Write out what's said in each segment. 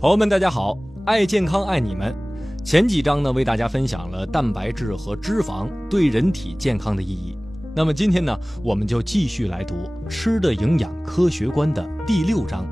朋友们，大家好！爱健康，爱你们。前几章呢，为大家分享了蛋白质和脂肪对人体健康的意义。那么今天呢，我们就继续来读《吃的营养科学观》的第六章：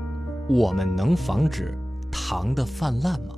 我们能防止糖的泛滥吗？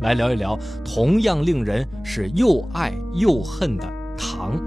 来聊一聊同样令人是又爱又恨的糖。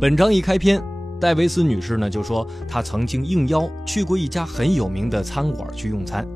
本章一开篇。戴维斯女士呢就说，她曾经应邀去过一家很有名的餐馆去用餐，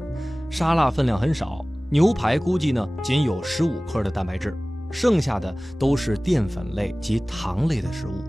沙拉分量很少，牛排估计呢仅有十五克的蛋白质，剩下的都是淀粉类及糖类的食物。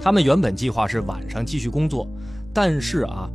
他们原本计划是晚上继续工作，但是啊，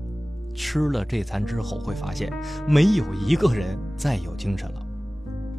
吃了这餐之后会发现没有一个人再有精神了。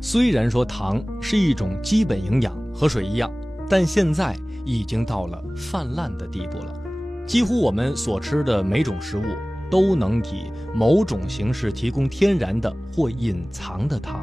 虽然说糖是一种基本营养，和水一样，但现在已经到了泛滥的地步了。几乎我们所吃的每种食物都能以某种形式提供天然的或隐藏的糖。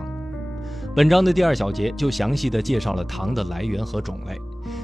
本章的第二小节就详细的介绍了糖的来源和种类。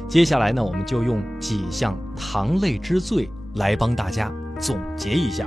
接下来呢，我们就用几项糖类之最来帮大家总结一下。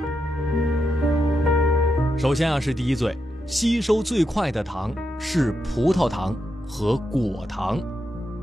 首先啊，是第一罪，吸收最快的糖是葡萄糖和果糖。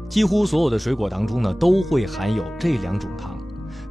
几乎所有的水果当中呢，都会含有这两种糖。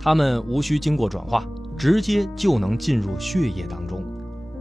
它们无需经过转化，直接就能进入血液当中，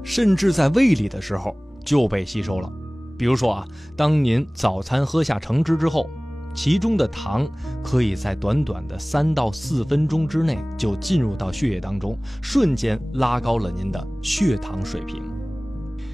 甚至在胃里的时候就被吸收了。比如说啊，当您早餐喝下橙汁之后，其中的糖可以在短短的三到四分钟之内就进入到血液当中，瞬间拉高了您的血糖水平。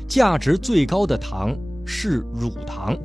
价值最高的糖是乳糖，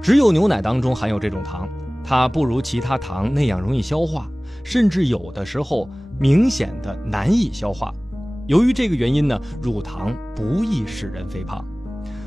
只有牛奶当中含有这种糖，它不如其他糖那样容易消化。甚至有的时候明显的难以消化，由于这个原因呢，乳糖不易使人肥胖。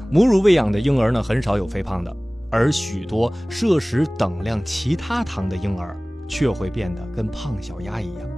母乳喂养的婴儿呢，很少有肥胖的，而许多摄食等量其他糖的婴儿却会变得跟胖小鸭一样。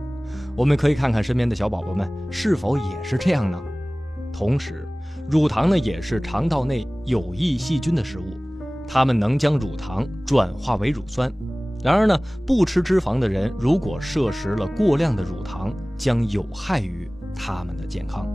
我们可以看看身边的小宝宝们是否也是这样呢？同时，乳糖呢也是肠道内有益细菌的食物，它们能将乳糖转化为乳酸。然而呢，不吃脂肪的人如果摄食了过量的乳糖，将有害于他们的健康。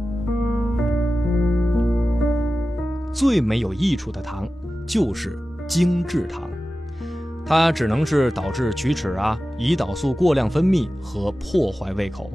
最没有益处的糖就是精制糖，它只能是导致龋齿啊、胰岛素过量分泌和破坏胃口。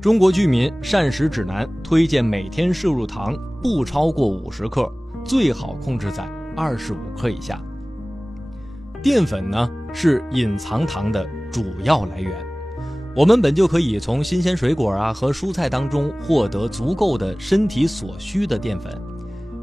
中国居民膳食指南推荐每天摄入糖不超过五十克，最好控制在二十五克以下。淀粉呢？是隐藏糖的主要来源，我们本就可以从新鲜水果啊和蔬菜当中获得足够的身体所需的淀粉。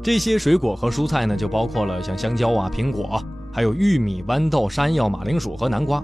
这些水果和蔬菜呢，就包括了像香蕉啊、苹果，还有玉米、豌豆、山药、马铃薯和南瓜。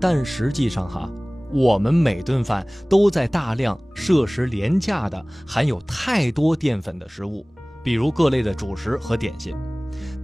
但实际上哈，我们每顿饭都在大量摄食廉价的、含有太多淀粉的食物，比如各类的主食和点心。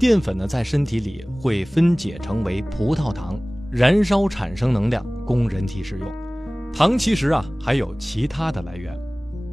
淀粉呢，在身体里会分解成为葡萄糖，燃烧产生能量，供人体使用。糖其实啊，还有其他的来源。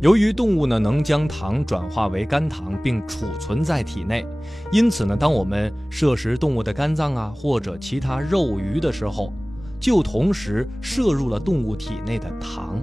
由于动物呢，能将糖转化为肝糖并储存在体内，因此呢，当我们摄食动物的肝脏啊或者其他肉鱼的时候，就同时摄入了动物体内的糖。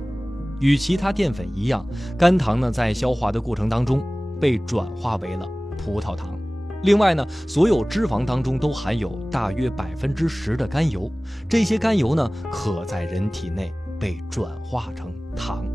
与其他淀粉一样，肝糖呢，在消化的过程当中被转化为了葡萄糖。另外呢，所有脂肪当中都含有大约百分之十的甘油，这些甘油呢，可在人体内被转化成糖。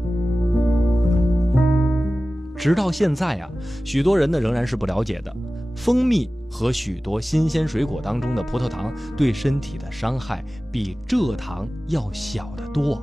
直到现在啊，许多人呢仍然是不了解的，蜂蜜和许多新鲜水果当中的葡萄糖对身体的伤害比蔗糖要小得多。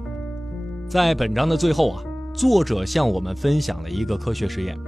在本章的最后啊，作者向我们分享了一个科学实验。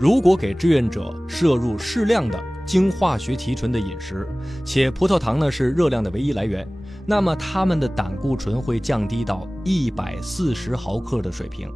如果给志愿者摄入适量的经化学提纯的饮食，且葡萄糖呢是热量的唯一来源，那么他们的胆固醇会降低到一百四十毫克的水平。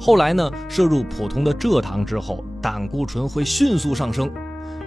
后来呢，摄入普通的蔗糖之后，胆固醇会迅速上升。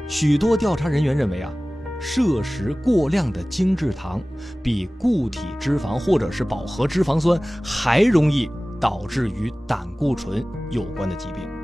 许多调查人员认为啊，摄食过量的精制糖比固体脂肪或者是饱和脂肪酸还容易导致与胆固醇有关的疾病。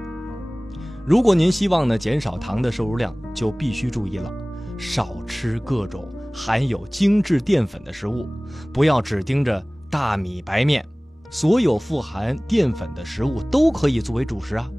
如果您希望呢减少糖的摄入量，就必须注意了，少吃各种含有精致淀粉的食物，不要只盯着大米白面，所有富含淀粉的食物都可以作为主食啊。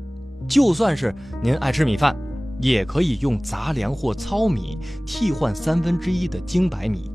就算是您爱吃米饭，也可以用杂粮或糙米替换三分之一的精白米。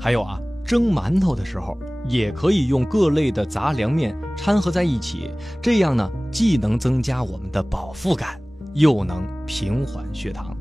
还有啊，蒸馒头的时候，也可以用各类的杂粮面掺合在一起，这样呢，既能增加我们的饱腹感，又能平缓血糖。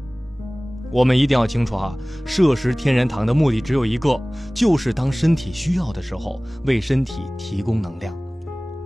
我们一定要清楚啊，摄食天然糖的目的只有一个，就是当身体需要的时候，为身体提供能量。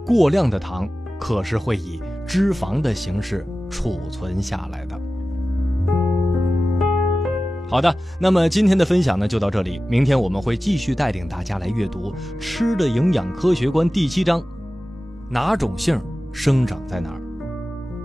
过量的糖可是会以脂肪的形式储存下来的。好的，那么今天的分享呢就到这里，明天我们会继续带领大家来阅读《吃的营养科学观》第七章，哪种杏生长在哪儿？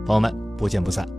朋友们，不见不散。